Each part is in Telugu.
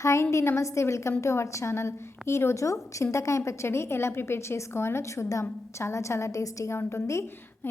హాయ్ అండి నమస్తే వెల్కమ్ టు అవర్ ఛానల్. ఈరోజు చింతకాయ పచ్చడి ఎలా ప్రిపేర్ చేసుకోవాలో చూద్దాం. చాలా చాలా టేస్టీగా ఉంటుంది.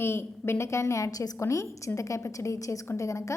ఈ బెండకాయలని యాడ్ చేసుకొని చింతకాయ పచ్చడి చేసుకుంటే కనుక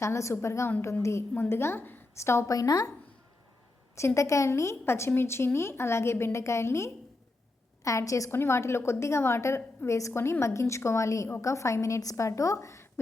చాలా సూపర్గా ఉంటుంది. ముందుగా స్టవ్ పైన చింతకాయల్ని పచ్చిమిర్చిని అలాగే బెండకాయల్ని యాడ్ చేసుకొని వాటిలో కొద్దిగా వాటర్ వేసుకొని మగ్గించుకోవాలి. ఒక ఫైవ్ మినిట్స్ పాటు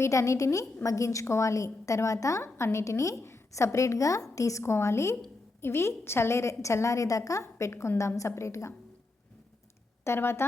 వీటన్నిటిని మగ్గించుకోవాలి. తర్వాత అన్నిటినీ సపరేట్గా తీసుకోవాలి. ఇవి చల్లారే చల్లారేదాకా పెట్టుకుందాం సపరేట్గా. తర్వాత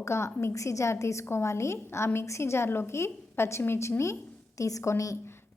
ఒక మిక్సీ జార్ తీసుకోవాలి. ఆ మిక్సీ జార్లోకి పచ్చిమిర్చిని తీసుకొని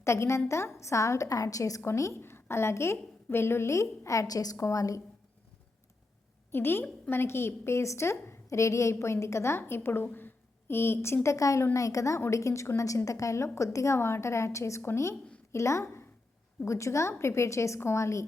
తగినంత సాల్ట్ యాడ్ చేసుకొని అలాగే వెల్లుల్లి యాడ్ చేసుకోవాలి. ఇది మనకి పేస్ట్ రెడీ అయిపోయింది కదా. ఇప్పుడు ఈ చింతకాయలు ఉన్నాయి కదా ఉడికించుకున్న చింతకాయల్లో కొద్దిగా వాటర్ యాడ్ చేసుకొని ఇలా గుజ్జుగా ప్రిపేర్ చేసుకోవాలి.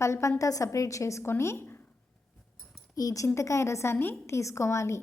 పల్పంతా సపరేట్ చేసుకొని ఈ చింతకాయ రసాన్ని తీసుకోవాలి.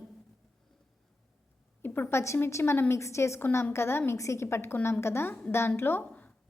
ఇప్పుడు పచ్చిమిర్చి మనం మిక్స్ చేసుకున్నాం కదా మిక్సీకి పట్టుకున్నాం కదా దాంట్లో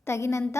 తగినంత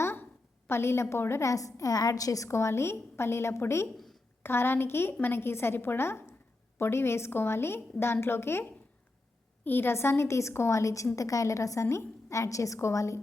పల్లీల పౌడర్ యాడ్ చేసుకోవాలి. పల్లీల పొడి కారానికి మనకి సరిపడా పొడి వేసుకోవాలి. దాంట్లోకి ఈ రసాన్ని తీసుకోవాలి చింతకాయల రసాన్ని యాడ్ చేసుకోవాలి.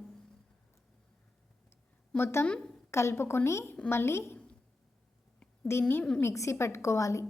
మొత్తం కలుపుకొని మళ్ళీ దీన్ని మిక్సీ పట్టుకోవాలి.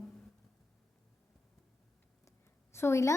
సో ఇలా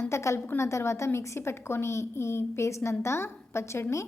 అంతా కలుపుకున్న తర్వాత మిక్సీ పట్టుకొని ఈ పేస్ట్ అంతా పచ్చడిని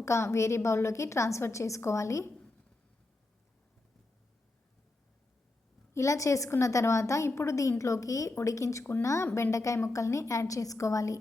ఒక వేరే బౌల్లోకి ట్రాన్స్ఫర్ చేసుకోవాలి. ఇలా చేసుకున్న తర్వాత ఇప్పుడు దీంట్లోకి ఉడికించుకున్న బెండకాయ ముక్కల్ని యాడ్ చేసుకోవాలి.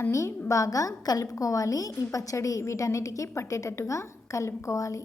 అన్నీ బాగా కలుపుకోవాలి. ఈ పచ్చడి వీటన్నిటికీ పట్టేటట్టుగా కలుపుకోవాలి.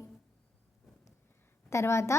తర్వాత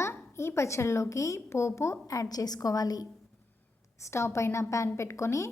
ఈ పచ్చడిలోకి పోపు యాడ్ చేసుకోవాలి. స్టవ్ పైన ప్యాన్ పెట్టుకొని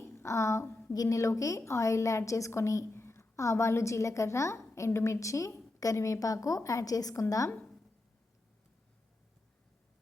గిన్నెలోకి ఆయిల్ యాడ్ చేసుకొని ఆవాలు జీలకర్ర ఎండుమిర్చి కరివేపాకు యాడ్ చేసుకుందాం.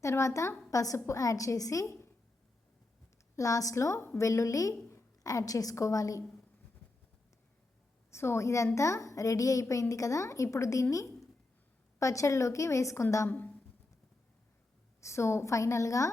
తర్వాత పసుపు యాడ్ చేసి లాస్ట్లో వెల్లుల్లి యాడ్ చేసుకోవాలి. సో ఇదంతా రెడీ అయిపోయింది కదా. ఇప్పుడు దీన్ని పచ్చడిలోకి వేసుకుందాం. సో ఫైనల్గా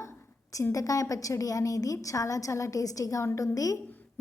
చింతకాయ పచ్చడి అనేది చాలా చాలా టేస్టీగా ఉంటుంది.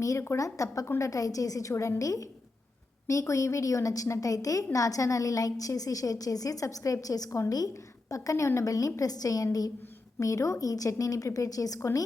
మీరు కూడా తప్పకుండా ట్రై చేసి చూడండి. మీకు ఈ వీడియో నచ్చినట్టయితే నా ఛానల్ని లైక్ చేసి షేర్ చేసి సబ్స్క్రైబ్ చేసుకోండి. పక్కనే ఉన్న బెల్ని ప్రెస్ చేయండి. మీరు ఈ చట్నీని ప్రిపేర్ చేసుకొని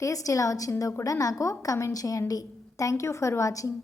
టేస్ట్ ఎలా వచ్చిందో కూడా నాకు కమెంట్ చేయండి. Thank you for watching.